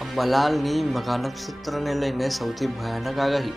અંબાલાલની મઘા નક્ષત્રને લઈને સૌથી ભયાનક આગાહી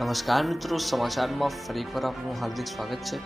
નમસ્કાર મિત્રો સમાચારમાં ફરી એકવાર આપનું હાર્દિક સ્વાગત છે.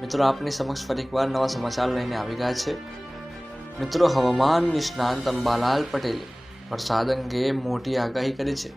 મિત્રો, આપની સમક્ષ ફરી એકવાર નવા સમાચાર લઈને આવી ગયા છે. મિત્રો, હવામાન નિષ્ણાંત અંબાલાલ પટેલે વરસાદ અંગે મોટી આગાહી કરી છે.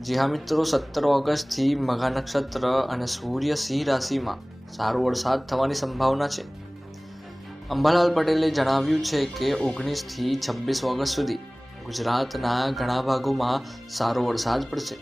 જી હા મિત્રો, સત્તર ઓગસ્ટથી મઘા નક્ષત્ર અને સૂર્ય સિંહ રાશિમાં સારો વરસાદ થવાની સંભાવના છે. અંબાલાલ પટેલે જણાવ્યું છે કે ઓગણીસથી છવ્વીસ ઓગસ્ટ સુધી ગુજરાતના ઘણા ભાગોમાં સારો વરસાદ પડશે.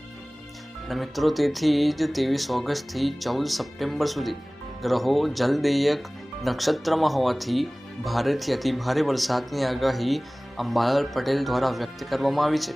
અને મિત્રો, તેથી જ ત્રેવીસ ઓગસ્ટથી ચૌદ સપ્ટેમ્બર સુધી ગ્રહો જલદેયક નક્ષત્રમાં હોવાથી ભારેથી અતિ ભારે વરસાદની આગાહી અંબાલાલ પટેલ દ્વારા વ્યક્ત કરવામાં આવી છે.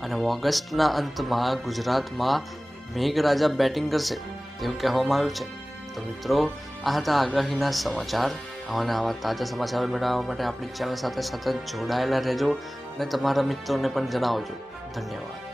અને ઓગસ્ટના અંતમાં ગુજરાતમાં મેઘરાજા બેટિંગ કરશે, તેવું કહેવામાં આવ્યું છે. તો મિત્રો, આ હતા આગાહીના સમાચાર. આવાના આવા તાજા સમાચારો મેળવવા માટે આપણી ચેનલ સાથે સતત જોડાયેલા રહેજો અને તમારા મિત્રોને પણ જણાવજો. ધન્યવાદ.